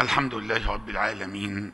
الحمد لله رب العالمين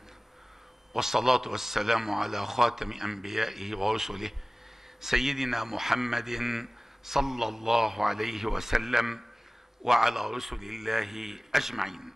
والصلاة والسلام على خاتم أنبيائه ورسله سيدنا محمد صلى الله عليه وسلم وعلى رسل الله أجمعين.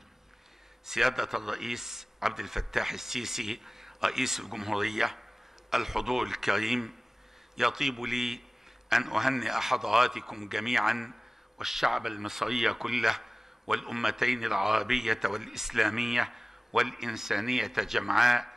سيادة الرئيس عبد الفتاح السيسي رئيس الجمهورية الحضور الكريم يطيب لي أن أهنئ حضراتكم جميعا والشعب المصري كله والأمتين العربية والإسلامية والإنسانية جمعاء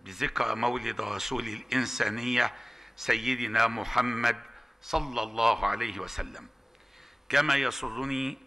بذكرى مولد رسول الإنسانية سيدنا محمد صلى الله عليه وسلم. كما يسرني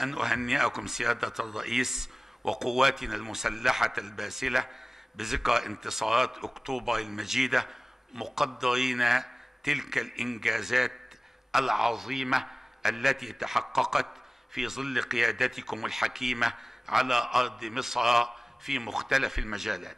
أن أهنئكم سيادة الرئيس وقواتنا المسلحة الباسلة بذكرى انتصارات أكتوبر المجيدة مقدرين تلك الإنجازات العظيمة التي تحققت في ظل قيادتكم الحكيمة على أرض مصر في مختلف المجالات.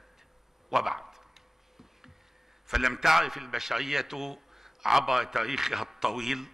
وبعد فلم تعرف البشرية عبر تاريخها الطويل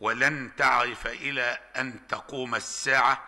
ولن تعرف إلى أن تقوم الساعة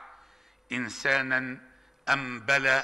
إنسانا أنبل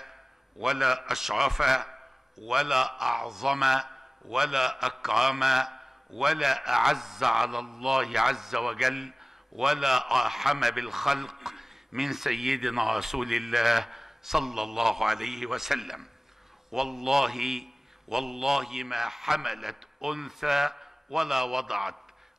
ولا أشرف ولا أعظم ولا أكرم ولا أعز على الله عز وجل ولا أرحم بالخلق من سيدنا رسول الله صلى الله عليه وسلم. والله والله ما حملت أنثى ولا وضعت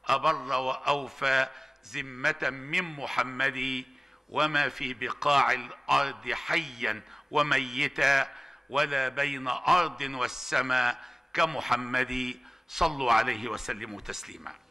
أبر وأوفى ذمة من محمد وما في بقاع الأرض حيا وميتا ولا بين أرض والسماء كمحمد صلوا عليه وسلموا تسليما.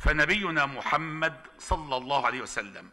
فنبينا محمد صلى الله عليه وسلم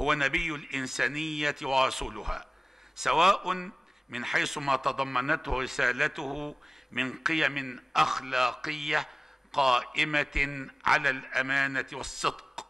هو نبي الإنسانية ورسولها سواء من حيث ما تضمنته رسالته من قيم أخلاقية قائمة على الأمانة والصدق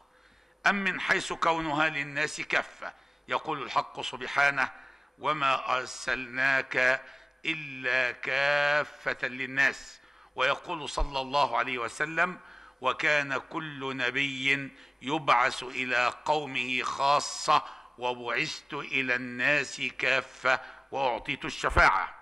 أم من حيث كونها للناس كافة يقول الحق سبحانه وما أرسلناك إلا كافة للناس ويقول صلى الله عليه وسلم وكان كل نبي يبعث إلى قومه خاصة وبعثت إلى الناس كافة وأعطيت الشفاعة.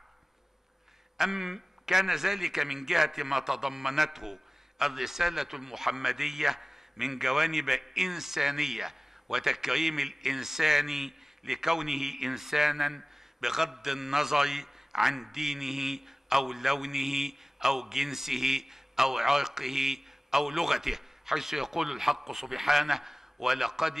أم كان ذلك من جهة ما تضمنته الرسالة المحمدية من جوانب إنسانية وتكريم الإنسان لكونه إنسانا بغض النظر عن دينه أو لونه أو جنسه أو عرقه أو لغته حيث يقول الحق سبحانه ولقد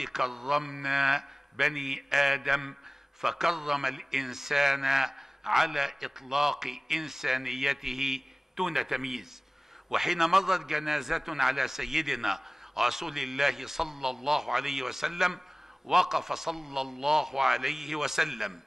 كرمنا بني آدم فكرم الإنسان على إطلاق إنسانيته دون تمييز وحين مرت جنازة على سيدنا رسول الله صلى الله عليه وسلم وقف صلى الله عليه وسلم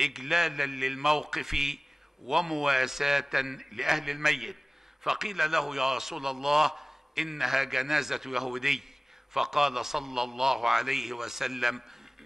إجلالا للموقف ومواساة لأهل الميت. فقيل له يا رسول الله إنها جنازة يهودي. فقال صلى الله عليه وسلم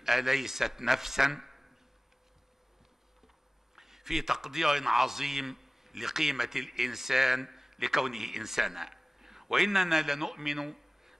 أليست نفسا؟ في تقدير عظيم لقيمة الإنسان لكونه إنسانا. وإننا لنؤمن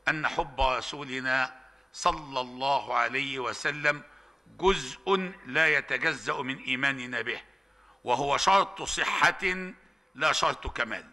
أن حب رسولنا صلى الله عليه وسلم جزء لا يتجزأ من إيماننا به وهو شرط صحة لا شرط كمال.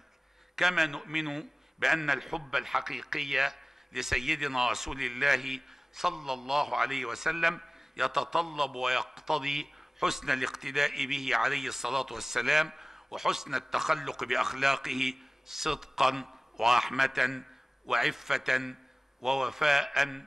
كما نؤمن بأن الحب الحقيقي لسيدنا رسول الله صلى الله عليه وسلم يتطلب ويقتضي حسن الاقتداء به عليه الصلاة والسلام وحسن التخلق بأخلاقه صدقا ورحمة وعفة ووفاء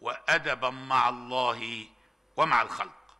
وأدبا مع الله ومع الخلق.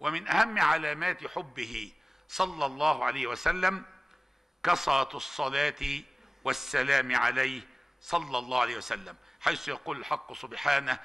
ومن أهم علامات حبه صلى الله عليه وسلم كثرة الصلاة والسلام عليه صلى الله عليه وسلم حيث يقول الحق سبحانه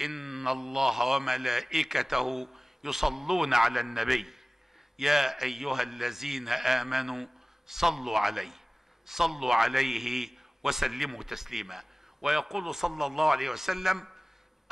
إن الله وملائكته يصلون على النبي. يا أيها الذين آمنوا صلوا عليه صلوا عليه وسلموا تسليما. ويقول صلى الله عليه وسلم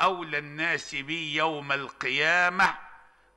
أولى الناس بي يوم القيامة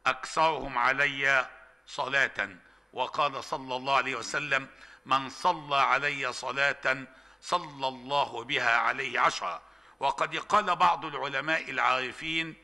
أكثرهم علي صلاة. وقال صلى الله عليه وسلم من صلى علي صلاة صلى الله بها عليه عشرة. وقد قال بعض العلماء العارفين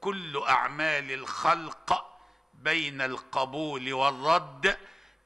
كل أعمال الخلق بين القبول والرد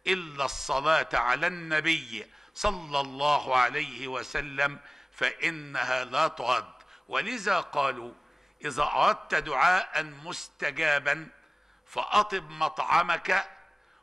إلا الصلاة على النبي صلى الله عليه وسلم فإنها لا ترد ولذا قالوا إذا أردت دعاء مستجابا فأطب مطعمك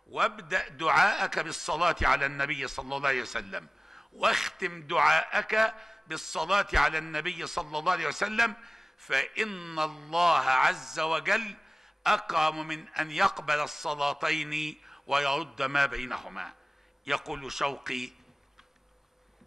وابدأ دعاءك بالصلاة على النبي صلى الله عليه وسلم. واختم دعاءك بالصلاة على النبي صلى الله عليه وسلم. فإن الله عز وجل اكرم من أن يقبل الصلاتين ويرد ما بينهما. يقول شوقي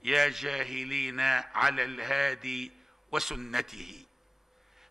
يا جاهلين على الهادي وسنته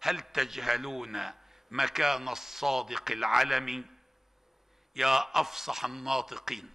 هل تجهلون مكان الصادق العلمي يا أفصح الناطقين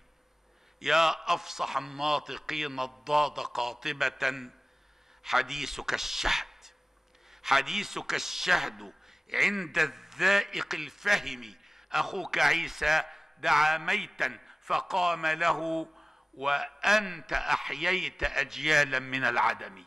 يا أفصح الناطقين الضاد قاطبة حديثك الشهد حديثك الشهد عند الذائق الفهم أخوك عيسى دعا ميتا فقام له وأنت أحييت أجيالا من العدم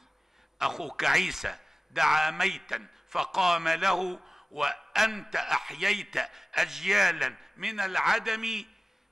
أخوك عيسى دعا ميتا فقام له وأنت أحييت أجيالا من العدم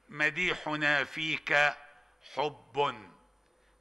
مديحنا فيك حب.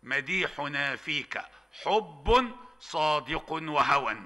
مديحنا فيك حب صادق وهوى.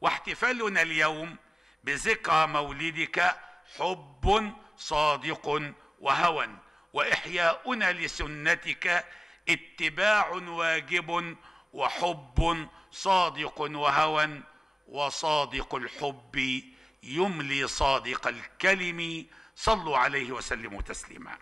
واحتفالنا اليوم بذكرى مولدك حب صادق وهوى. وإحياؤنا لسنتك اتباع واجب وحب صادق وهوى. وصادق الحب يملي صادق الكلم صلوا عليه وسلموا تسليما.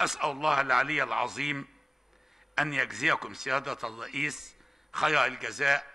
أسأل الله العلي العظيم أن يجزيكم سيادة الرئيس خير الجزاء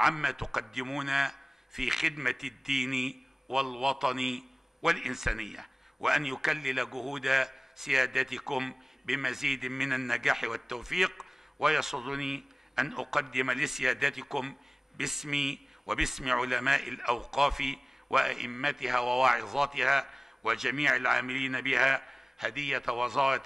عما تقدمون في خدمة الدين والوطن والإنسانية وأن يكلل جهود سيادتكم بمزيد من النجاح والتوفيق ويسرني أن أقدم لسيادتكم باسمي وباسم علماء الأوقاف وأئمتها وواعظاتها وجميع العاملين بها هدية وزارة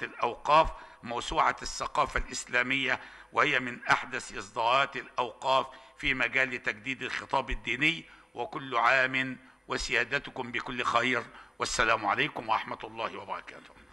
الأوقاف موسوعة الثقافة الإسلامية وهي من أحدث إصدارات الأوقاف في مجال تجديد الخطاب الديني وكل عام وسيادتكم بكل خير والسلام عليكم ورحمة الله وبركاته.